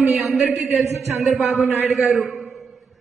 మీ అందరికీ తెలుసు చంద్రబాబు నాయుడు గారు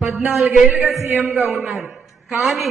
పద్నాలుగేళ్ళుగా సీఎంగా ఉన్నారు. కానీ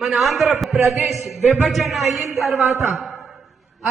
మన ఆంధ్రప్రదేశ్ విభజన అయిన తర్వాత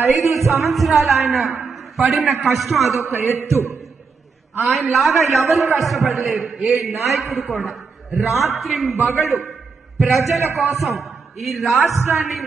ఐదు సంవత్సరాలు ఆయన పడిన కష్టం అదొక ఎత్తు. ఆయన లాగా ఎవరు కష్టపడలేరు. ఏ నాయకుడు కూడా. రాత్రి బగలు ప్రజల కోసం ఈ రాష్ట్రాన్ని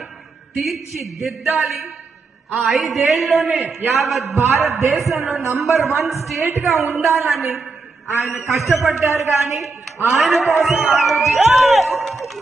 తీర్చిదిద్దాలి. ఆ ఐదేళ్ళలోనే యావత్ భారతదేశంలో నంబర్ వన్ స్టేట్గా ఉండాలని ఆయన కష్టపడ్డారు కానీ ఆయన కోసం ఆలోచించలేదు.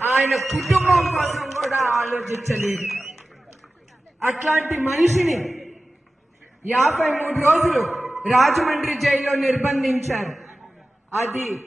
ఆయన కుటుంబం కోసం కూడా ఆలోచించలేదు. అట్లాంటి మనిషిని యాభై మూడు రోజులు రాజమండ్రి జైల్లో నిర్బంధించారు. అది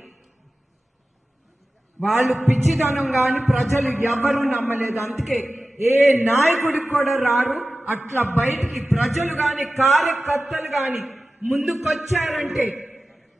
వాళ్ళు పిచ్చిదనం కానీ ప్రజలు ఎవరూ నమ్మలేదు. అందుకే ఏ నాయకుడికి కూడా రారు అట్లా బయటికి ప్రజలు గాని కార్యకర్తలు కానీ ముందుకొచ్చారంటే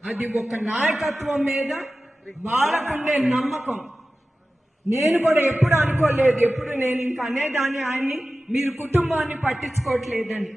అది ఒక నాయకత్వం మీద వాళ్ళకుండే నమ్మకం. నేను కూడా ఎప్పుడు అనుకోలేదు ఎప్పుడు నేను ఇంకా అనేదాన్ని ఆయన్ని మీరు కుటుంబాన్ని పట్టించుకోవట్లేదని.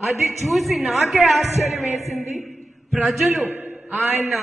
అది చూసి నాకే ఆశ్చర్యం వేసింది. ప్రజలు ఆయన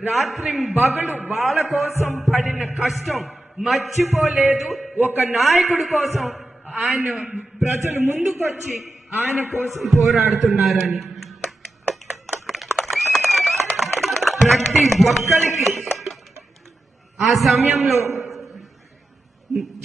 రాత్రి బగలు వాళ్ళ కోసం పడిన కష్టం మర్చిపోలేదు. ఒక నాయకుడి కోసం ఆయన ప్రజలు ముందుకొచ్చి ఆయన కోసం పోరాడుతున్నారని. ప్రతి ఒక్కరికి ఆ సమయంలో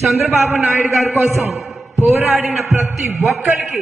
చంద్రబాబు నాయుడు గారి కోసం పోరాడిన ప్రతి ఒక్కరికి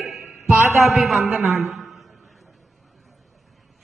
పాదాభివందనాలు.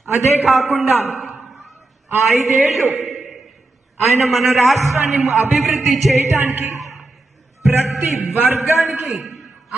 అదే కాకుండా ఆ ఐదేళ్ళు ఆయన మన రాష్ట్రాన్ని అభివృద్ధి చేయటానికి ప్రతి వర్గానికి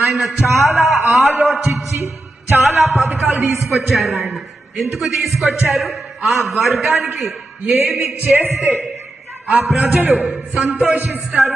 ఆయన చాలా ఆలోచించి చాలా పథకాలు తీసుకొచ్చారు ఆయన. ఎందుకు తీసుకొచ్చారు? ఆ వర్గానికి ఏమి చేస్తే ఆ ప్రజలు సంతోషిస్తారు.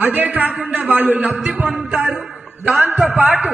అదే కాకుండా వాళ్ళు లబ్ధి పొందుతారు. దాంతో పాటు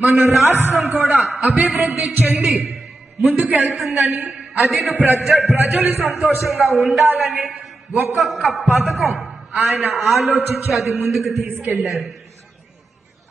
మన రాష్ట్రం కూడా అభివృద్ధి చెంది ముందుకు వెళ్తుందని అది ప్రజ ప్రజలు సంతోషంగా ఉండాలని ఒక్కొక్క పథకం ఆయన ఆలోచించి అది ముందుకు తీసుకెళ్ళారు.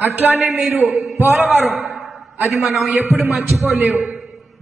అట్లానే మీరు పోలవరం అది మనం ఎప్పుడు మర్చిపోలేవు.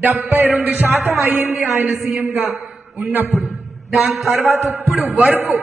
డెబ్బై రెండు శాతం అయ్యింది ఆయన సీఎంగా ఉన్నప్పుడు. దాని తర్వాత ఇప్పుడు వరకు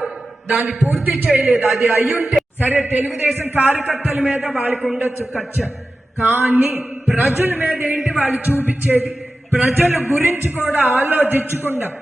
దాన్ని పూర్తి చేయలేదు. అది అయ్యుంటే సరే తెలుగుదేశం కార్యకర్తల మీద వాళ్ళకి ఉండొచ్చు ఖర్చు. కానీ ప్రజల మీద ఏంటి వాళ్ళు చూపించేది? ప్రజల గురించి కూడా ఆలోచించకుండా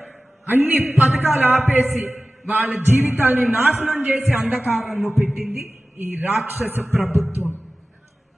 అన్ని పథకాలు ఆపేసి వాళ్ళ జీవితాన్ని నాశనం చేసి అంధకారంలో పెట్టింది ఈ రాక్షస ప్రభుత్వం.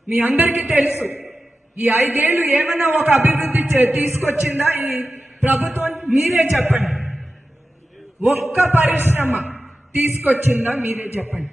మీ అందరికీ తెలుసు ఈ ఐదేళ్ళు ఏమైనా ఒక అభివృద్ధి చే- తీసుకొచ్చిందా? ఈ ప్రభుత్వం మీరే చెప్పండి. ఒక్క పరిశ్రమ తీసుకొచ్చిందా? మీరే చెప్పండి.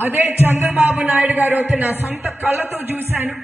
అదే చంద్రబాబు నాయుడు గారు అయితే నా సొంత కళ్ళతో చూశాను.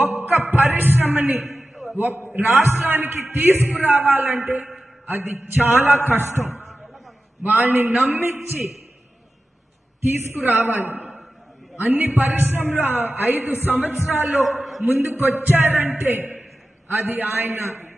ఒక్క పరిశ్రమని రాష్ట్రానికి తీసుకురావాలంటే అది చాలా కష్టం. వాళ్ళని నమ్మించి తీసుకురావాలి. అన్ని పరిశ్రమలు ఐదు సంవత్సరాల్లో ముందుకొచ్చారంటే అది ఆయన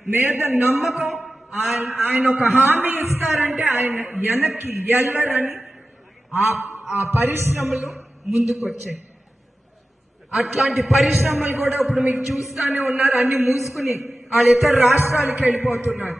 మీద నమ్మకం ఆయన ఆయన ఒక హామీ ఇస్తారంటే ఆయన వెనక్కి ఎల్లరని ఆ ఆ పరిశ్రమలు ముందుకొచ్చాయి. అట్లాంటి పరిశ్రమలు కూడా ఇప్పుడు మీకు చూస్తానే ఉన్నారు అన్ని మూసుకుని వాళ్ళు ఇతర రాష్ట్రాలకు వెళ్ళిపోతున్నారు.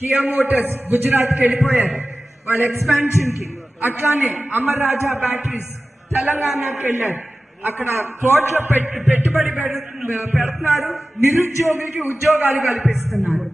కియా మోటార్స్ గుజరాత్కి వెళ్ళిపోయారు. వాళ్ళ ఎక్స్పాన్షన్కి. అట్లానే అమర్ రాజా బ్యాటరీస్ తెలంగాణకి వెళ్ళారు. అక్కడ కోట్ల పెట్టి పెట్టుబడి పెడుతున్నారు. నిరుద్యోగులకి ఉద్యోగాలు కల్పిస్తున్నారు.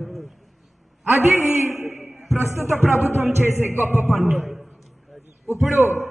అది ఈ ప్రస్తుత ప్రభుత్వం చేసే గొప్ప పనులు ఇప్పుడు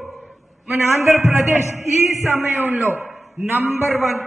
మన ఆంధ్రప్రదేశ్ ఈ సమయంలో నంబర్ వన్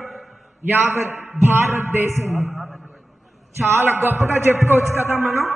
యావత్ భారతదేశం. చాలా గొప్పగా చెప్పుకోవచ్చు కదా మనం.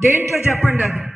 దేంట్లో చెప్పండి అది?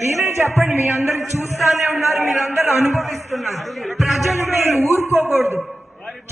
మీరే చెప్పండి మీ అందరు చూస్తానే ఉన్నారు మీరందరూ అనుభవిస్తున్నారు. ప్రజలు మీరు ఊరుకోకూడదు.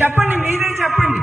చెప్పండి మీరే చెప్పండి.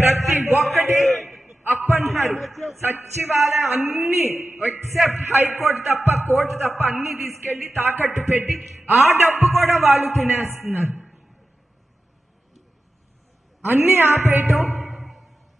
ప్రతి ఒక్కటి అప్ అంటున్నారు. సచివాలయం అన్ని ఎక్సెప్ట్ హైకోర్టు తప్ప కోర్టు తప్ప అన్ని తీసుకెళ్ళి తాకట్టు పెట్టి ఆ డబ్బు కూడా వాళ్ళు తినేస్తున్నారు. అన్ని ఆపేయటం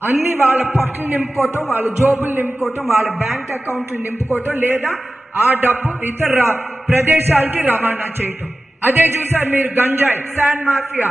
అన్ని వాళ్ళ పట్లు నింపుకోవటం వాళ్ళ జోబులు నింపుకోవటం వాళ్ళ బ్యాంక్ అకౌంట్లు నింపుకోవటం లేదా ఆ డబ్బు ఇతర ప్రదేశాలకి రవాణా చేయటం. అదే చూసారు మీరు గంజాయి శాండ్ మాఫియా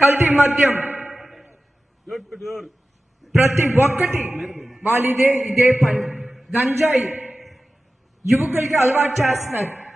కల్తీ మద్యం. ప్రతి ఒక్కటి వాళ్ళు ఇదే ఇదే పని. గంజాయి. యువకులకి అలవాటు చేస్తున్నారు.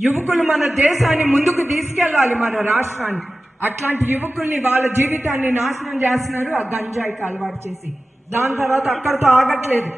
యువకులు మన దేశాన్ని ముందుకు తీసుకెళ్ళాలి మన రాష్ట్రాన్ని. అట్లాంటి యువకుల్ని వాళ్ళ జీవితాన్ని నాశనం చేస్తున్నారు ఆ గంజాయికి అలవాటు చేసి. దాని తర్వాత అక్కడితో ఆగట్లేదు.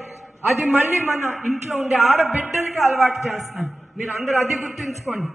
అది మళ్ళీ మన ఇంట్లో ఉండే ఆడబిడ్డలకి అలవాటు చేస్తున్నారు. మీరు అందరూ అది గుర్తుంచుకోండి.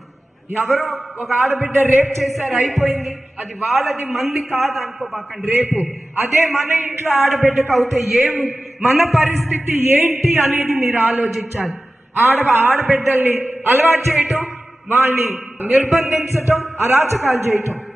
ఎవరో ఒక ఆడబిడ్డ రేప్ చేశారు అయిపోయింది. అది వాళ్ళది మంది కాదు అనుకోబాకండి రేపు. అదే మన ఇంట్లో ఆడబిడ్డకు అవుతే ఏం? మన పరిస్థితి ఏంటి అనేది మీరు ఆలోచించాలి. ఆడ ఆడబిడ్డల్ని అలవాటు చేయటం వాళ్ళని నిర్బంధించటం అరాచకాలు చేయటం.